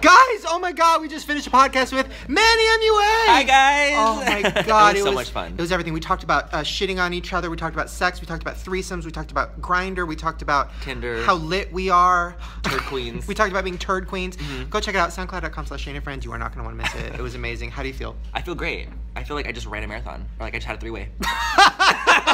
Guys, oh my god, we just finished a podcast with Manny MUA! Hi guys! Oh my god, it was so much fun. It was everything. We talked about uh, shitting on each other, we talked about sex, we talked about threesomes, we talked about Grindr, we talked about Tinder. how lit we are. Turd queens. we talked about being turd queens. Mm-hmm. Go check it out, soundcloud.com slash Shane and Friends. You are not gonna want to miss it. It was amazing. How do you feel? I feel great. I feel like I just ran a marathon. Or like I just had a three-way.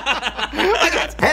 Hey,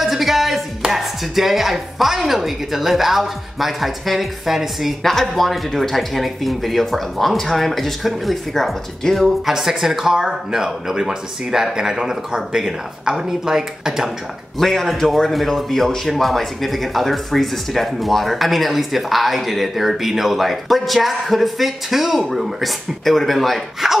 what's up, you guys? Yes, today I finally get to live out my Titanic fantasy. Now, I've wanted to do a Titanic themed video for a long time. I just couldn't really figure out what to do. Have sex in a car? No, nobody wants to see that, and I don't have a car big enough. I would need like a dump truck. Lay on a door in the middle of the ocean while my significant other freezes to death in the water. I mean, at least if I did it, there would be no like, but Jack could have fit two rumors. it would have been like, how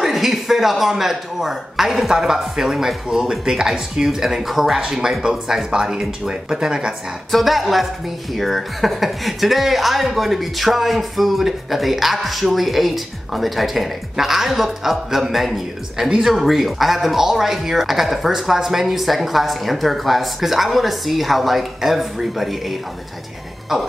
did he fit up on that door? I even thought about filling my pool with big ice cubes and then crashing my boat-sized body into it, but then I got sad. So that left me here. Today, I am going to be trying food that they actually ate on the Titanic. Now, I looked up the menus, and these are real. I have them all right here. I got the first class menu, second class, and third class, because I want to see how like everybody ate on the Titanic. Oh,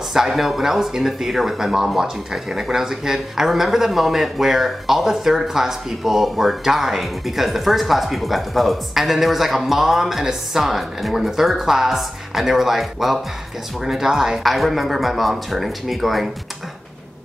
side note, when I was in the theater with my mom watching Titanic when I was a kid, I remember the moment where all the third class people were dying because the first class people got the votes. And then there was like a mom and a son, and they were in the third class, and they were like, well, guess we're gonna die. I remember my mom turning to me going, "Ah,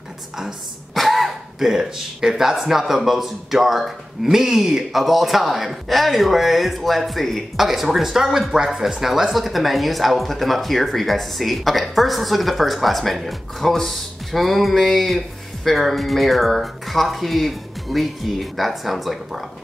that's us. Bitch. If that's not the most dark me of all time. Anyways, let's see. Okay, so we're gonna start with breakfast. Now let's look at the menus. I will put them up here for you guys to see. Okay, first let's look at the first class menu. Costume fermier Cockie Leekie. That sounds like a problem.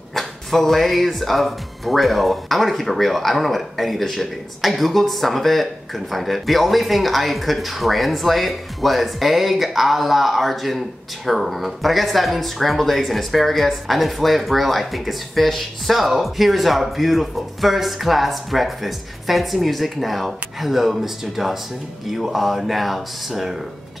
Fillets of brill. I want to keep it real. I don't know what any of this shit means. I googled some of it, couldn't find it. The only thing I could translate was egg a la Argentine. But I guess that means scrambled eggs and asparagus. And then filet of brill I think is fish. So here's our beautiful first class breakfast. Fancy music now. Hello, Mr. Dawson. You are now served.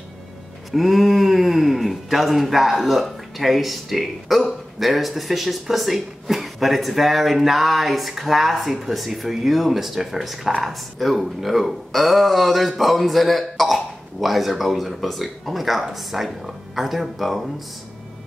Mmm, doesn't that look tasty? Oh, there's the fish's pussy. but it's a very nice, classy pussy for you, Mr. First Class. Oh no. Oh, there's bones in it. Oh, why is there bones in a pussy? Oh my god, side note. Are there bones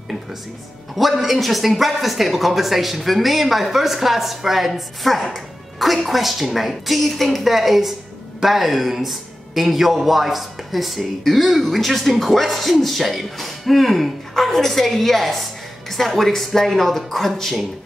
in pussies? What an interesting breakfast table conversation for me and my first class friends. Frank, quick question, mate. Do you think there is bones in your wife's pussy? Ooh, interesting questions, Shane. Hmm, I'm gonna say yes, because that would explain all the crunching.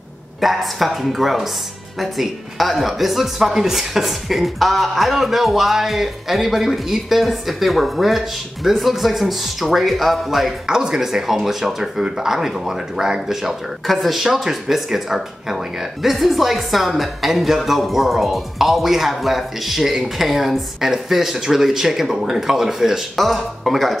That's fucking gross. Let's eat. Uh, no, this looks fucking disgusting. Uh, I don't know why anybody would eat this if they were rich. This looks like some straight up, like, I was gonna say homeless shelter food, but I don't even wanna drag the shelter. Cause the shelter's biscuits are killing it. This is like some end of the world. All we have left is shit in cans and a fish that's really a chicken, but we're gonna call it a fish. Ugh, oh my god, it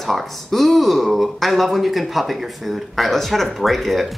talks. Ooh, I love when you can puppet your food. All right, let's try to break it.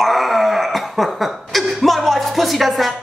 Ah! Pussy does that.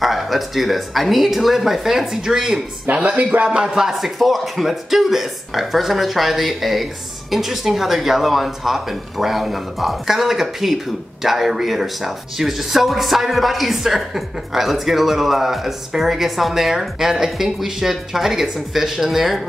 All right, let's do this. I need to live my fancy dreams. Now let me grab my plastic fork and let's do this. All right, first I'm gonna try the eggs. Interesting how they're yellow on top and brown on the bottom. Kind of like a peep who diarrheaed herself. She was just so excited about Easter. All right, let's get a little uh, asparagus on there. And I think we should try to get some fish in there.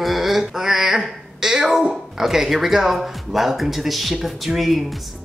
Ew! Okay, here we go. Welcome to the ship of dreams.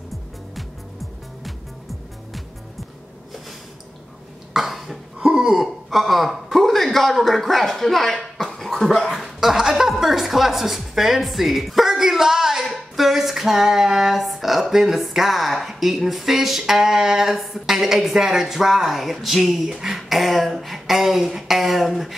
Who? Uh-uh. Who thank God we're gonna crash tonight? uh, I thought first class was fancy. Fergie lied! First class, up in the sky, eating fish ass and eggs that are dry. G L A M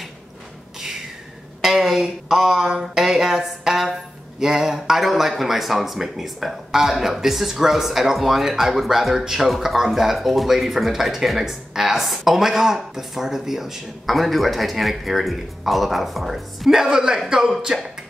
A R A S F. Yeah. I don't like when my songs make me spell. Uh, no, this is gross. I don't want it. I would rather choke on that old lady from the Titanic's ass. Oh my god, the fart of the ocean. I'm gonna do a Titanic parody all about farts. Never let go, Jack.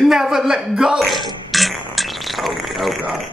Never let go. Oh, oh god.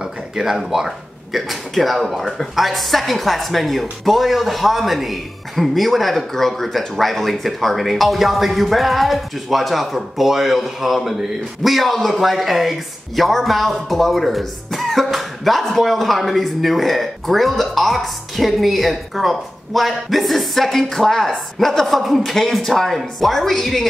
Okay, get out of the water. Get, get out of the water. All right, second class menu. Boiled hominy. Me when I have a girl group that's rivaling Fifth Harmony. Oh, y'all think you bad? Just watch out for boiled hominy. We all look like eggs. Yarmouth bloaters. That's Boiled Harmony's new hit. Grilled ox kidney and girl, what? This is second class, not the fucking cave times. Why are we eating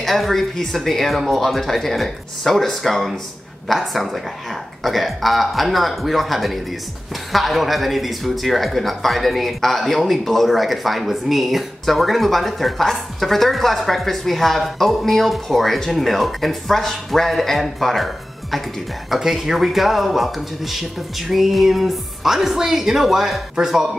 every piece of the animal on the Titanic? Soda scones. That sounds like a hack. Okay, uh, I'm not, we don't have any of these. I don't have any of these foods here. I could not find any. Uh, the only bloater I could find was me. So we're gonna move on to third class. So for third class breakfast, we have oatmeal porridge and milk and fresh bread and butter. I could do that. Okay, here we go. Welcome to the ship of dreams. Honestly, you know what? First of all,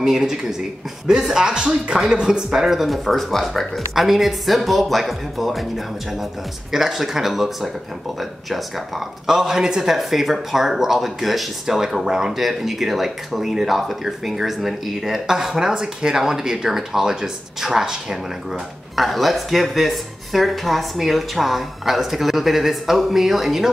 me in a jacuzzi. This actually kind of looks better than the first glass breakfast. I mean, it's simple, like a pimple, and you know how much I love those. It actually kind of looks like a pimple that just got popped. Oh, and it's at that favorite part where all the gush is still like around it, and you get to like clean it off with your fingers and then eat it. When I was a kid, I wanted to be a dermatologist trash can when I grew up. All right, let's give this third class meal try. All right, let's take a little bit of this oatmeal, and you know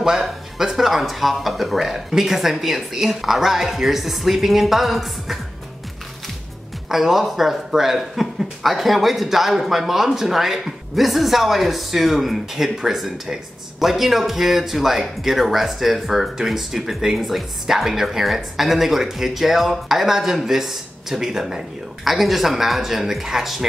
what? Let's put it on top of the bread because I'm fancy. All right, here's the sleeping in bunks. I love fresh bread. I can't wait to die with my mom tonight. This is how I assume kid prison tastes. Like, you know kids who like get arrested for doing stupid things like stabbing their parents and then they go to kid jail? I imagine this to be the menu. I can just imagine the catch me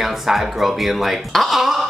outside girl being like, uh-uh,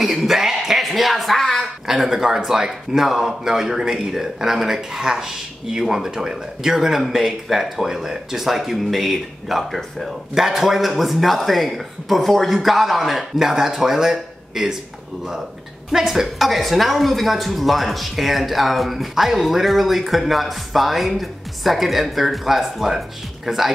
eating that, catch me outside. And then the guard's like, no, no, you're gonna eat it. And I'm gonna cash you on the toilet. You're gonna make that toilet, just like you made Dr. Phil. That toilet was nothing before you got on it. Now that toilet is plugged. Next food. Okay, so now we're moving on to lunch, and um, I literally could not find second and third class lunch because I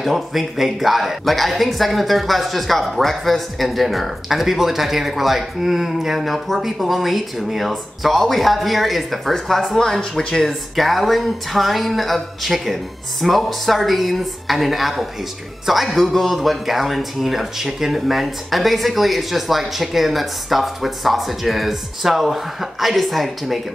don't think they got it. Like, I think second and third class just got breakfast and dinner. And the people at Titanic were like, mm, yeah, no, poor people only eat two meals. So all we have here is the first class lunch, which is galantine of chicken, smoked sardines, and an apple pastry. So I googled what galantine of chicken meant, and basically it's just like chicken that's stuffed with sausages. So I decided to make it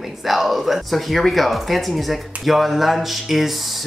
myself. So here we go, fancy music. Your lunch is.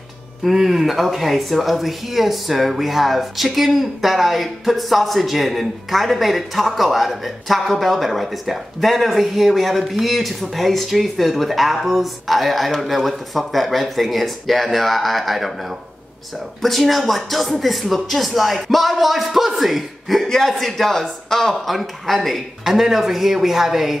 Mmm, okay, so over here, sir, we have chicken that I put sausage in and kind of made a taco out of it. Taco Bell, better write this down. Then over here, we have a beautiful pastry filled with apples. I, I don't know what the fuck that red thing is. Yeah, no, I, I, I don't know. So. But you know what? Doesn't this look just like my wife's pussy? yes, it does. Oh, uncanny. And then over here we have a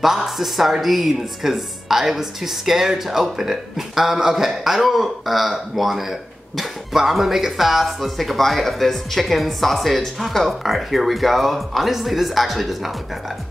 box of sardines because I was too scared to open it. um, okay. I don't uh, want it. but I'm gonna make it fast. Let's take a bite of this chicken sausage taco. All right, here we go. Honestly, this actually does not look that bad.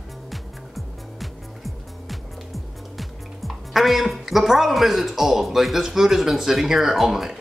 I mean, the problem is it's old. Like, this food has been sitting here all night.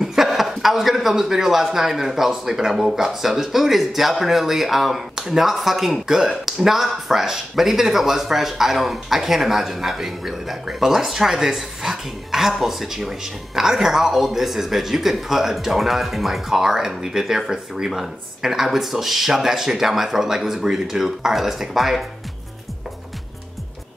I was gonna film this video last night and then I fell asleep and I woke up. So this food is definitely um, not fucking good. Not fresh, but even if it was fresh, I don't, I can't imagine that being really that great. But let's try this fucking apple situation. Now, I don't care how old this is, bitch. You could put a donut in my car and leave it there for three months. And I would still shove that shit down my throat like it was a breathing tube. All right, let's take a bite.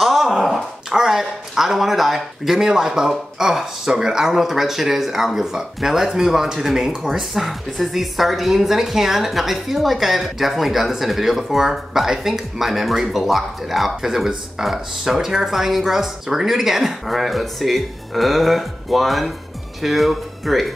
Oh! All right, I don't wanna die. Give me a lifeboat. Oh, so good. I don't know what the red shit is. I don't give a fuck. Now let's move on to the main course. This is these sardines in a can. Now I feel like I've definitely done this in a video before, but I think my memory blocked it out because it was uh, so terrifying and gross. So we're gonna do it again. All right, let's see. Uh, one, two, three.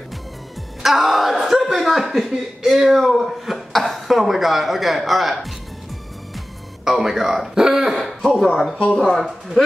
Ah, it's dripping on me. Ew. Oh my God, okay, all right. Oh my god. hold on, hold on.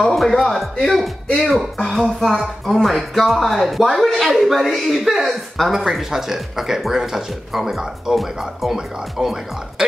oh my god. Ew, ew. Oh fuck. Oh my god. Why would anybody eat this? I'm afraid to touch it. Okay, we're gonna touch it. Oh my god. Oh my god. Oh my god. Oh my god. oh,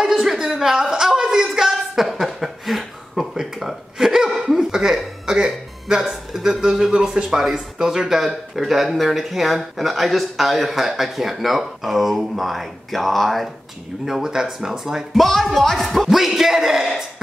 I just ripped it in half. Oh, I see its guts. oh my god. Ew. Okay, okay. That's, th those are little fish bodies. Those are dead. They're dead and they're in a can. And I just, I, I, I can't, nope. Oh my God. Do you know what that smells like? My wife's, we get it!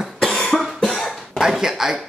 I can't, I,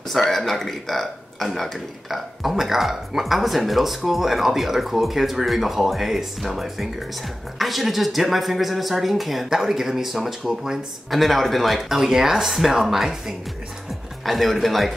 sorry, I'm not gonna eat that. I'm not gonna eat that. Oh my god. When I was in middle school and all the other cool kids were doing the whole, hey, smell my fingers. I should have just dipped my fingers in a sardine can. That would have given me so much cool points. And then I would have been like, oh yeah, smell my fingers. and they would have been like,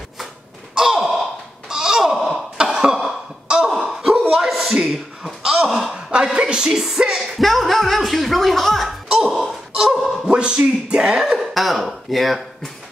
Oh! Oh! Oh! Oh! Who was she? Oh! I think she's sick! No, no, no, she was really hot! Oh! Oh! Was she dead? Oh, yeah.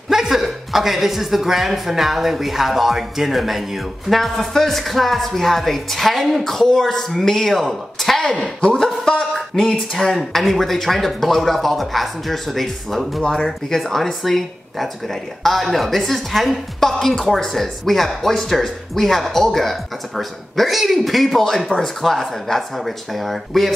Next food. Okay, this is the grand finale. We have our dinner menu. Now for first class, we have a 10 course meal. 10! Who the fuck needs 10? I mean, were they trying to bloat up all the passengers so they'd float in the water? Because honestly, that's a good idea. Uh, no, this is 10 fucking courses. We have oysters. We have Olga. That's a person. They're eating people in first class, and that's how rich they are. We have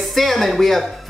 salmon. We have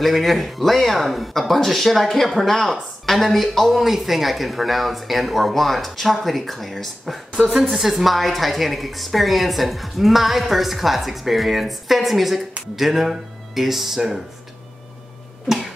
lamb, a bunch of shit I can't pronounce. And then the only thing I can pronounce and or want, chocolate eclairs. so since this is my Titanic experience and my first class experience, fancy music, dinner is served.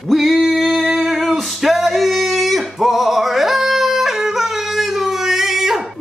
We'll stay forever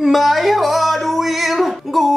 my heart will go.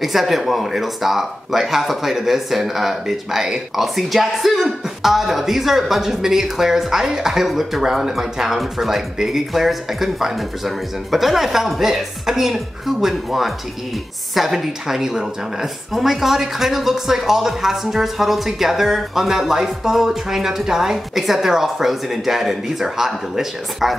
Except it won't, it'll stop. Like half a plate of this and uh, bitch, bye. I'll see Jack soon. Uh, no, these are a bunch of mini eclairs. I, I looked around at my town for like big eclairs. I couldn't find them for some reason. But then I found this. I mean, who wouldn't want to eat 70 tiny little donuts? Oh my God, it kind of looks like all the passengers huddled together on that lifeboat trying not to die. Except they're all frozen and dead and these are hot and delicious. All right,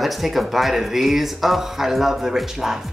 let's take a bite of these. Oh, I love the rich life.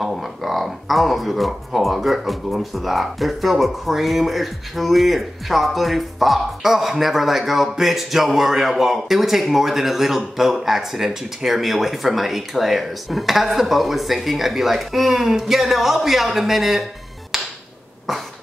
Oh my god. I don't know if you can, hold on, get a glimpse of that. It's filled with cream, it's chewy, it's chocolatey, fuck. Oh, never let go. Bitch, don't worry, I won't. It would take more than a little boat accident to tear me away from my eclairs. As the boat was sinking, I'd be like, mmm, yeah, no, I'll be out in a minute.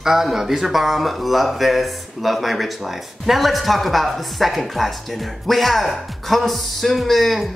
Uh, no, these are bomb. Love this. Love my rich life. Now let's talk about the second class dinner. We have consume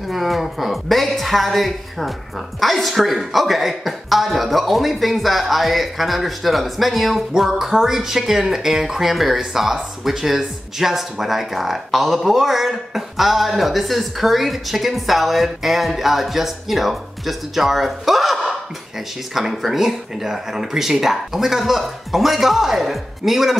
uh, baked haddock uh, ice cream. Okay. Uh, no, the only things that I kind of understood on this menu were curry chicken and cranberry sauce, which is just what I got. All aboard. Uh, no, this is curried chicken salad and uh, just, you know, just a jar of, ah! Okay, she's coming for me, and uh, I don't appreciate that. Oh my god, look. Oh my god! Me when I'm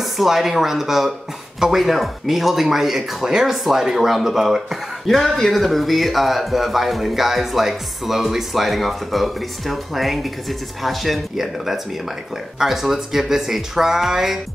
sliding around the boat. Oh wait, no. Me holding my eclair sliding around the boat. you know at the end of the movie, uh, the violin guy's like slowly sliding off the boat, but he's still playing because it's his passion? Yeah, no, that's me and my eclair. All right, so let's give this a try.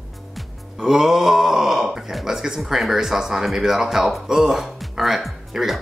Oh! Okay, let's get some cranberry sauce on it. Maybe that'll help. Oh! All right, here we go.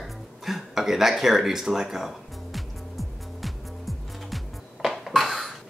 Okay, that carrot needs to let go.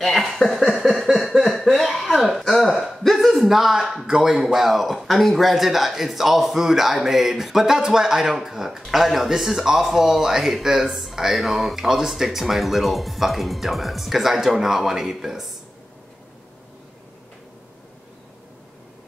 uh, this is not going well. I mean, granted, it's all food I made, but that's why I don't cook. Uh, no, this is awful. I hate this. I don't, I'll just stick to my little fucking donuts because I do not want to eat this.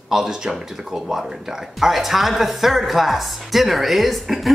I'll just jump into the cold water and die. All right, time for third class. Dinner is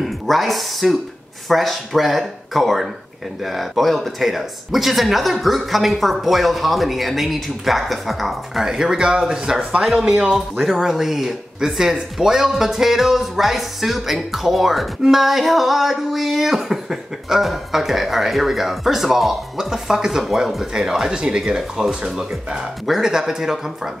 rice soup, fresh bread, corn, and uh, boiled potatoes, which is another group coming for boiled hominy and they need to back the fuck off. All right, here we go. This is our final meal. Literally, this is boiled potatoes, rice soup, and corn. My heart will. uh, okay, all right, here we go. First of all, what the fuck is a boiled potato? I just need to get a closer look at that. Where did that potato come from?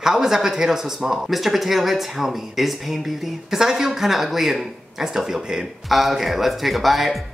How is that potato so small? Mr. Potato Head, tell me, is pain beauty? Because I feel kind of ugly and I still feel pain. Uh, okay, let's take a bite.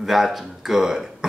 That's good.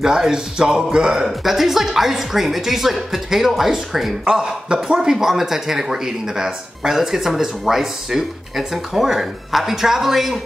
that is so good. That tastes like ice cream. It tastes like potato ice cream. Oh, the poor people on the Titanic were eating the best. All right, let's get some of this rice soup and some corn. Happy traveling.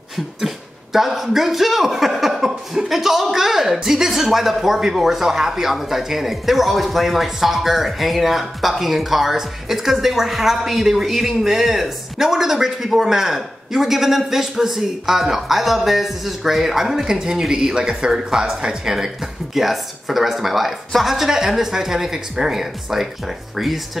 That's good too. it's all good. See, this is why the poor people were so happy on the Titanic. They were always playing like soccer and hanging out, fucking in cars. It's because they were happy. They were eating this. No wonder the rich people were mad. You were giving them fish pussy. Uh, no, I love this. This is great. I'm gonna continue to eat like a third class Titanic guest for the rest of my life. So how should I end this Titanic experience? Like, should I freeze to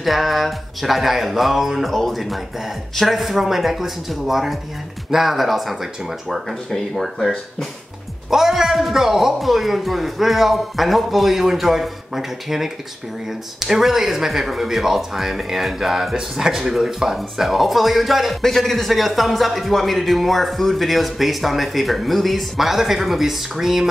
death? Should I die alone, old in my bed? Should I throw my necklace into the water at the end? Nah, that all sounds like too much work. I'm just gonna eat more eclairs. Alright, let's go. Hopefully you enjoyed this video. And hopefully you enjoyed my Titanic experience. It really is my favorite movie of all time. And uh, this was actually really fun. So hopefully you enjoyed it. Make sure to give this video a thumbs up if you want me to do more food videos based on my favorite movies. My other favorite movie is Scream.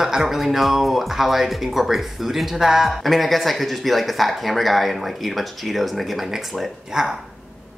I don't really know how I'd incorporate food into that. I mean, I guess I could just be like the fat camera guy and like eat a bunch of Cheetos and then get my neck slit. Yeah.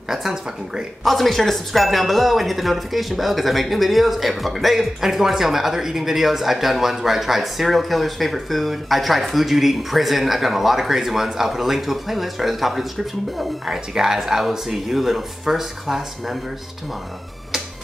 That sounds fucking great. Also make sure to subscribe down below and hit the notification bell because I make new videos every fucking day. And if you want to see all my other eating videos, I've done ones where I tried serial killer's favorite food. I tried food you'd eat in prison. I've done a lot of crazy ones. I'll put a link to a playlist right at the top of the description below. All right, you guys, I will see you little first class members tomorrow.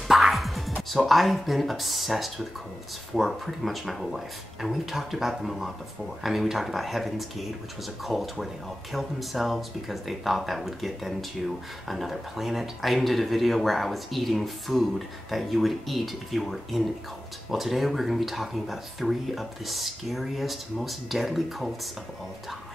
Bye. So I've been obsessed with cults for pretty much my whole life. And we've talked about them a lot before. I mean, we talked about Heaven's Gate, which was a cult where they all killed themselves because they thought that would get them to another planet. I even did a video where I was eating food that you would eat if you were in a cult. Well, today we're going to be talking about three of the scariest, most deadly cults of all time.